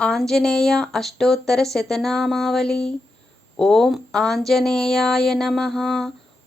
ఆంజనేయ అష్టోత్తర శతనామావళి. ఓం ఆంజనేయాయ నమ.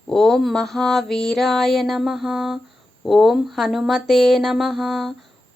ఓం మహావీరాయ నమ. ఓం హనుమతే నమ.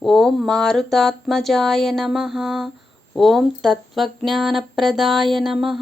ఓం మారుతాత్మజాయ నమ. ఓం తత్వజ్ఞానప్రదాయ నమ.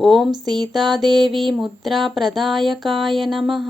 ఓం సీతాదేవి ముద్రాప్రదాయకాయ నమ.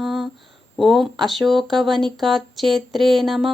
ఓం అశోకవనికాచ్చేత్రే నమ.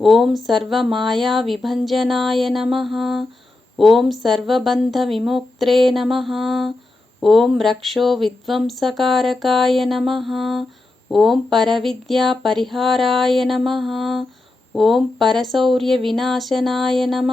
ఓం సర్వమాయా విభంజనాయ నమ. ఓం సర్వబంధ విమోక్త్రే నమ. ఓం రక్షో విధ్వంసకారకాయ నమ. ఓం పరవిద్యా పరిహారాయ నమ. ఓం పరశౌర్య వినాశనాయ నమ.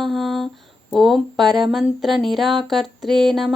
ఓం పరమంత్ర నిరాకర్త్రే నమ.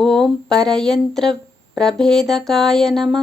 ఓం పరయంత్ర ప్రభేదకాయ నమ.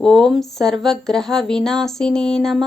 ఓం సర్వగ్రహ వినాశినే నమ.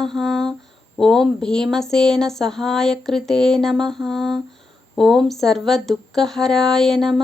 ఓం భీమసేన సహాయకృతే నమ. ఓం సర్వదుఃఖహరాయ నమ.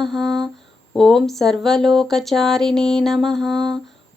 ఓం సర్వలోకచారిణే నమ.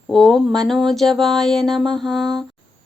ఓం మనోజవాయ నమ.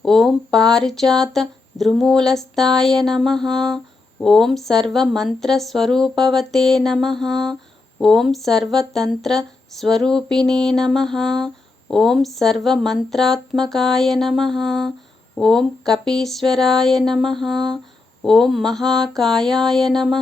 ఓం పారిజాత ద్రుమూలస్థాయ నమ. ఓం సర్వమంత్రస్వరూపవతే నమ. ఓం సర్వతంత్రస్వరూపిణే నమ. ఓం సర్వమంత్రాత్మకాయ నమ. ఓం కపీశ్వరాయ నమ. ఓం మహాకాయాయ నమ.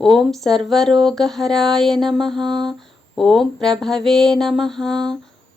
ఓం సర్వరోగహరాయ నమ. ఓం ప్రభవే నమ.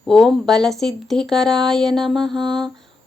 ఓం బలసిద్ధికరాయ నమ.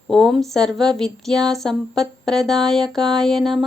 ఓం సర్వవిద్యాసంపత్ప్రదాయకాయ నమ.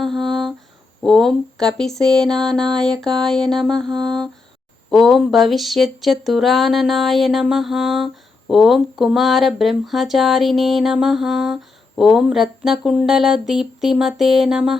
ఓం కపిసేనానాయకాయ నమ. ఓం భవిష్యచ్చతురాననాయ నమ. ఓం కుమారబ్రహ్మచారిణే నమ. ఓం రత్నకుండల దీప్తిమతే నమ.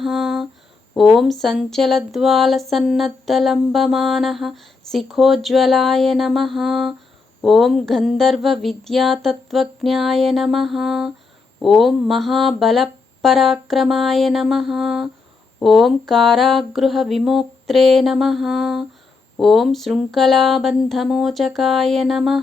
ఓం సంచలద్వాలసన్నద్దలంబమానः శిఖోజ్వలాయ నమ. ఓం గంధర్వ విద్యాతత్వజ్ఞాయ నమ. ఓం మహాబలపరాక్రమాయ నమ. ఓం కారాగృహ విమోక్త్రే నమ. ఓం శృంఖలాబంధమోచకాయ నమ.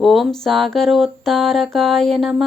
ఓం సాగరోత్తారకాయ నమ.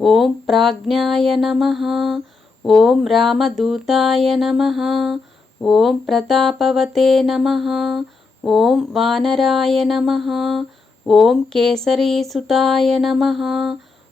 ఓం ప్రాజ్ఞాయ నమ. ఓం రామదూతాయ నమ. ఓం ప్రతాపవతే నమ. ఓం వానరాయ నమ. ఓం కేసరీసుతాయ నమ.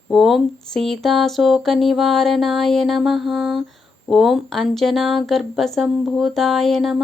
ఓం సీతాశోకనివారణాయ నమ. ఓం అంజనాగర్భసంభూతాయ నమ.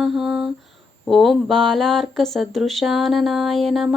ఓం బాలార్కసదృశాననాయ నమ.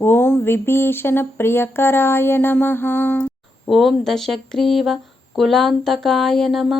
ఓం విభీషణప్రియకరాయ నమ. ఓం దశగ్రీవ కులాంతకాయ నమ.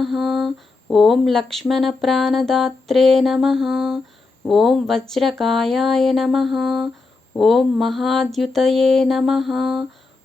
ఓం లక్ష్మణ ప్రాణదాత్రే నమ. ఓం వజ్రకాయాయ నమ. ఓం మహాద్యుతయే నమ.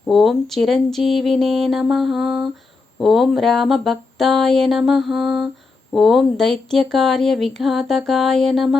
ఓం చిరంజీవినే నమ. ఓం రామభక్తాయ నమ. ఓం దైత్యకార్య విఘాతకాయ నమ.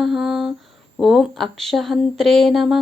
ఓం అక్షహంత్రే నమ.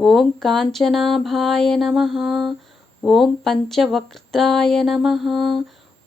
ఓం కాంచనాభాయ నమ. ఓం పంచవక్త్రాయ నమ.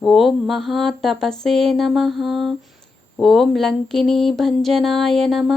ఓం మహాతపసే నమ. ఓం లంకినీ భంజనాయ నమ.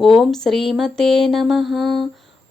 ఓం శ్రీమతే నమ.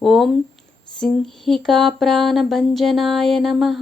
ఓం సింహికాప్రాణభంజనాయ నమ.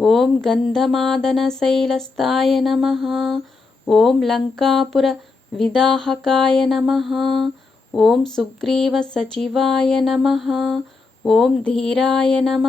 ఓం గంధమాదనశైలస్థాయ నమ. ఓం లంకాపుర విదాహకాయ నమ. ఓం సుగ్రీవసచివాయ నమ. ఓం ధీరాయ నమ.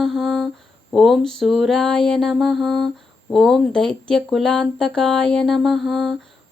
ఓం సూరాయ నమ. ఓం దైత్యకులాంతకాయ నమ.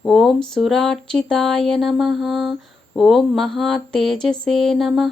ఓం సురార్చితాయ నమ. ఓం మహాతేజసే నమ.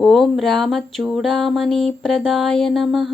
ఓం రామచూడామణిప్రదాయ నమ.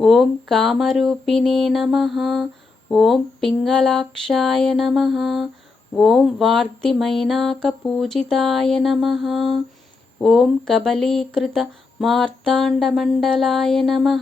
ఓం కామరూపిణే నమ. ఓం పింగళాక్షాయ నమ. ఓం వార్తిమైనాకపూజితాయ నమ. ఓం కబలీకృత మార్తాండమండలాయ నమ.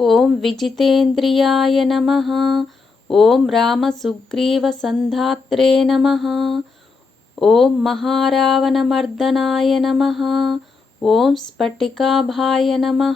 ఓం విజితేంద్రియాయ నమ. ఓం రామసుగ్రీవసంధాత్రే నమ. ఓం మహారావణమర్దనాయ నమ. ఓం స్ఫటికాభాయ నమ.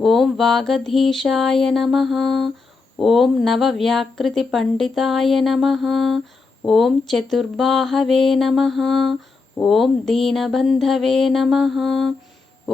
ఓం వాగధీశాయ నమ. ఓం నవవ్యాకృతిపండితాయ నమ. ఓం చతుర్బాహవే నమ. ఓం దీనబంధవే నమ.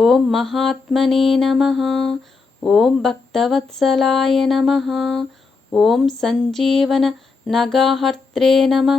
ఓం మహాత్మనే నమ. ఓం భక్తవత్సలాయ నమ. ఓం సంజీవన నగాహర్త్రే నమ.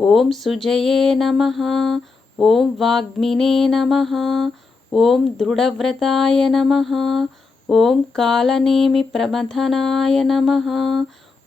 ఓం సుజయే నమ. ఓం వాగ్మినే నమ. ఓం దృఢవ్రతాయ నమ. ఓం కాలనేమి ప్రమథనాయ నమ.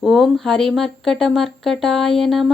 ఓం హరిమర్కటమర్కటాయ నమ.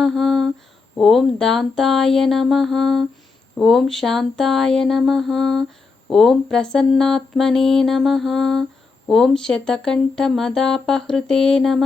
ఓం దాంతాయ నమ. ఓం శాంతాయ నమ. ఓం ప్రసన్నాత్మనే నమ. ఓం శతకంఠమదాపహృతే నమ.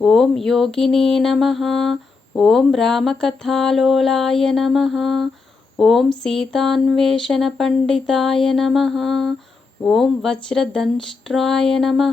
ఓం యోగినే నమ. ఓం రామకథాలోలాయ నమ. ఓం సీతాన్వేషణ పండితాయ నమ. ఓం వజ్రదంష్ట్రాయ నమ.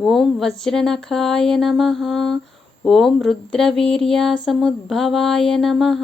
ఓం వజ్రనఖాయ నమ. ఓం రుద్రవీర్యాసముద్భవాయ నమ.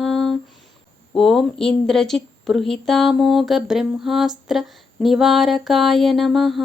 ఓం ఇంద్రజిత్ ॐ इन्द्रजित्पृहितामोघब्रह्मास्त्रनिवारकाय नमः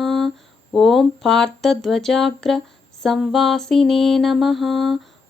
ॐ पार्थध्वजाग्रसंवासिने नमः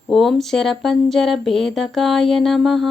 ॐ शरपञ्जरभेदकाय नमः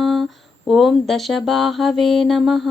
ॐ दशबाहवे नमः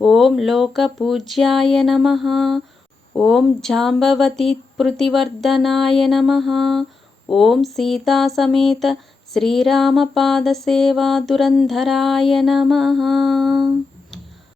ॐ लोकपूज्याय नमः ॐ जाम्बवतीत्पृतिवर्धनाय नमः ॐ सीतासमेत श्रीरामपादसेवादुरन्धराय नमः